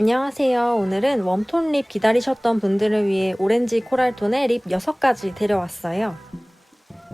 안녕하세요. 오늘은 웜톤 립 기다리셨던 분들을 위해 오렌지 코랄톤의 립 6가지 데려왔어요.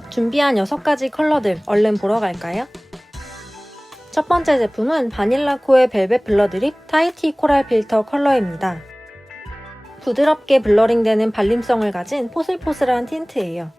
준비한 6가지 컬러들 얼른 보러 갈까요? 첫 번째 제품은 바닐라코의 벨벳 블러드 립 타이티 코랄 필터 컬러입니다. 부드럽게 블러링되는 발림성을 가진 포슬포슬한 틴트예요.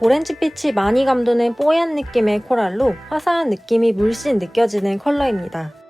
오렌지빛이 많이 감도는 뽀얀 느낌의 코랄로 화사한 느낌이 물씬 느껴지는 컬러입니다.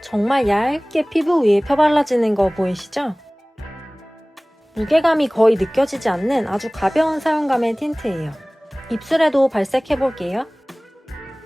정말 얇게 피부 위에 펴발라지는 거 보이시죠? 무게감이 거의 느껴지지 않는 아주 가벼운 사용감의 틴트예요. 입술에도 발색해볼게요.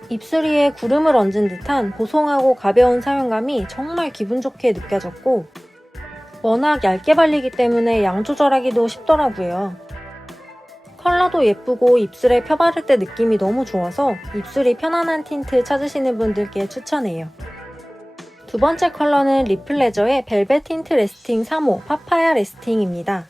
입술 위에 구름을 얹은 듯한 보송하고 가벼운 사용감이 정말 기분 좋게 느껴졌고 워낙 얇게 발리기 때문에 양 조절하기도 쉽더라고요. 컬러도 예쁘고 입술에 펴바를 때 느낌이 너무 좋아서 입술이 편안한 틴트 찾으시는 분들께 추천해요. 두 번째 컬러는 리플레저의 벨벳 틴트 레스팅 3호 파파야 레스팅입니다.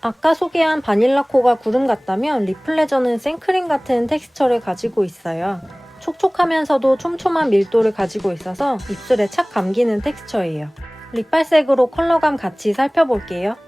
아까 소개한 바닐라코가 구름 같다면 리플레저는 생크림 같은 텍스처를 가지고 있어요. 촉촉하면서도 촘촘한 밀도를 가지고 있어서 입술에 착 감기는 텍스처예요. 립발색으로 컬러감 같이 살펴볼게요.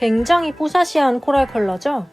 굉장히 뽀샤시한 코랄 컬러죠?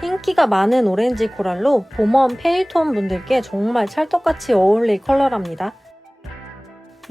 흰기가 많은 오렌지 코랄로 봄웜 페일톤 분들께 정말 찰떡같이 어울릴 컬러랍니다.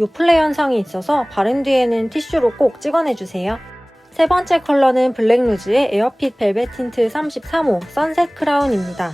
요플레 현상이 있어서 바른 뒤에는 티슈로 꼭 찍어내주세요. 세 번째 컬러는 블랙루즈의 에어핏 벨벳 틴트 33호 선셋 크라운입니다.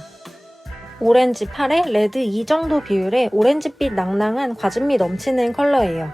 오렌지 8에 레드 2 정도 비율의 오렌지빛 낭낭한 과즙미 넘치는 컬러예요.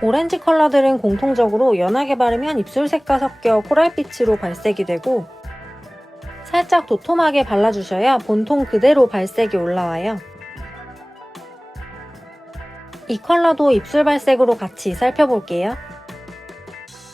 오렌지 컬러들은 공통적으로 연하게 바르면 입술색과 섞여 코랄빛으로 발색이 되고 살짝 도톰하게 발라주셔야 본통 그대로 발색이 올라와요. 이 컬러도 입술 발색으로 같이 살펴볼게요.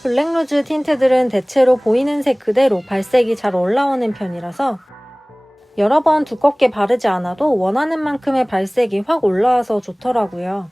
블랙루즈 틴트들은 대체로 보이는 색 그대로 발색이 잘 올라오는 편이라서 여러 번 두껍게 바르지 않아도 원하는 만큼의 발색이 확 올라와서 좋더라고요.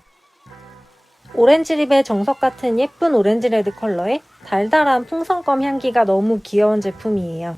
오렌지 립의 정석 같은 예쁜 오렌지 레드 컬러에 달달한 풍선껌 향기가 너무 귀여운 제품이에요.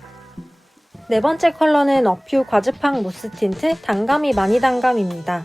네 번째 컬러는 어퓨 과즙팡 무스 틴트 단감이 많이 단감입니다.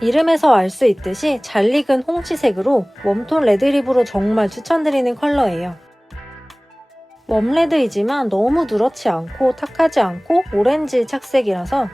이름에서 알 수 있듯이 잘 익은 홍치색으로 웜톤 레드립으로 정말 추천드리는 컬러예요. 웜레드이지만 너무 누렇지 않고 탁하지 않고 오렌지 착색이라서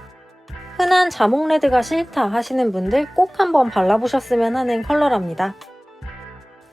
흔한 자몽레드가 싫다 하시는 분들 꼭 한번 발라보셨으면 하는 컬러랍니다.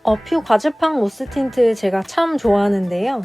어퓨 과즙팡 무스 틴트 제가 참 좋아하는데요.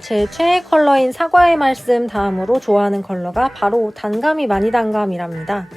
제 최애 컬러인 사과의 말씀 다음으로 좋아하는 컬러가 바로 단감이 많이 단감이랍니다.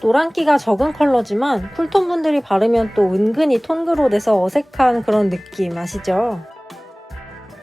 노란기가 적은 컬러지만 쿨톤 분들이 바르면 또 은근히 톤그로 돼서 어색한 그런 느낌 아시죠?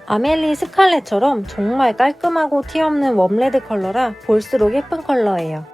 아멜리 스칼렛처럼 정말 깔끔하고 티 없는 웜레드 컬러라 볼수록 예쁜 컬러예요.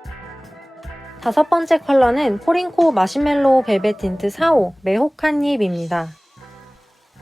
다섯 번째 컬러는 코링코 마시멜로우 벨벳 틴트 4호 매혹한 잎입니다.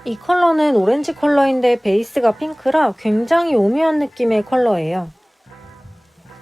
이 컬러는 오렌지 컬러인데 베이스가 핑크라 굉장히 오묘한 느낌의 컬러예요.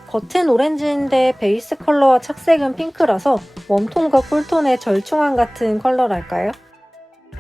겉은 오렌지인데 베이스 컬러와 착색은 핑크라서 웜톤과 쿨톤의 절충안 같은 컬러랄까요?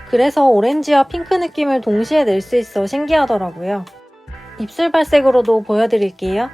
그래서 오렌지와 핑크 느낌을 동시에 낼 수 있어 신기하더라고요. 입술 발색으로도 보여드릴게요.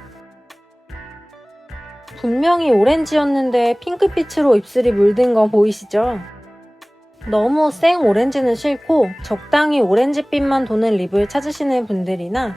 분명히 오렌지였는데 핑크빛으로 입술이 물든 거 보이시죠? 너무 생 오렌지는 싫고 적당히 오렌지빛만 도는 립을 찾으시는 분들이나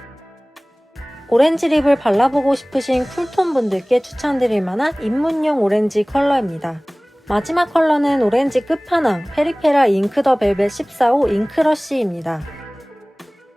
오렌지 립을 발라보고 싶으신 쿨톤 분들께 추천드릴 만한 입문용 오렌지 컬러입니다. 마지막 컬러는 오렌지 끝판왕 페리페라 잉크 더 벨벳 14호 잉크러쉬입니다.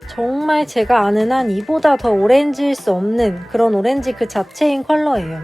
정말 제가 아는 한 이보다 더 오렌지일 수 없는 그런 오렌지 그 자체인 컬러예요.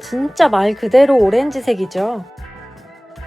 진짜 말 그대로 오렌지색이죠.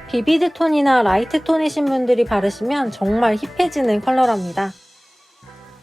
비비드 톤이나 라이트 톤이신 분들이 바르시면 정말 힙해지는 컬러랍니다.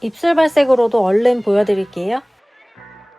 입술 발색으로도 얼른 보여드릴게요.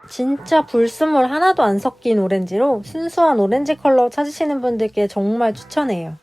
진짜 불순물 하나도 안 섞인 오렌지로 순수한 오렌지 컬러 찾으시는 분들께 정말 추천해요.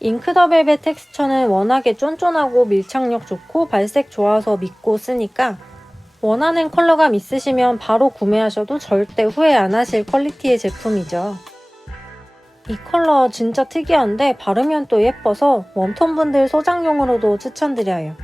잉크 더 벨벳 텍스처는 워낙에 쫀쫀하고 밀착력 좋고 발색 좋아서 믿고 쓰니까 원하는 컬러감 있으시면 바로 구매하셔도 절대 후회 안 하실 퀄리티의 제품이죠. 이 컬러 진짜 특이한데 바르면 또 예뻐서 웜톤 분들 소장용으로도 추천드려요.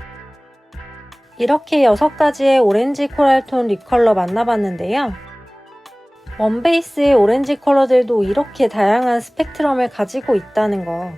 이렇게 6가지의 오렌지 코랄톤 립 컬러 만나봤는데요. 원베이스의 오렌지 컬러들도 이렇게 다양한 스펙트럼을 가지고 있다는 거.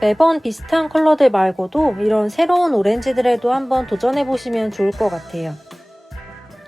매번 비슷한 컬러들 말고도 이런 새로운 오렌지들에도 한번 도전해보시면 좋을 것 같아요.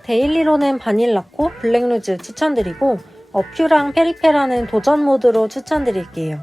데일리로는 바닐라코, 블랙루즈 추천드리고 어퓨랑 페리페라는 도전 모드로 추천드릴게요.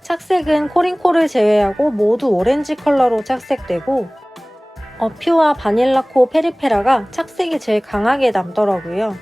착색은 코링코를 제외하고 모두 오렌지 컬러로 착색되고 어퓨와 바닐라코 페리페라가 착색이 제일 강하게 남더라고요.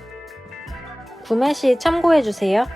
구매 시 참고해주세요.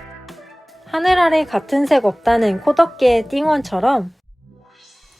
하늘 아래 같은 색 없다는 코덕계의 띵원처럼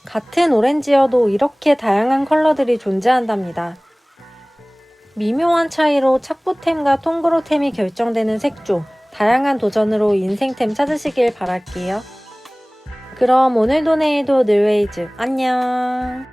같은 오렌지여도 이렇게 다양한 컬러들이 존재한답니다. 미묘한 차이로 착부템과 통그로템이 결정되는 색조, 다양한 도전으로 인생템 찾으시길 바랄게요. 그럼 오늘도 내일도 늘웨이즈 안녕.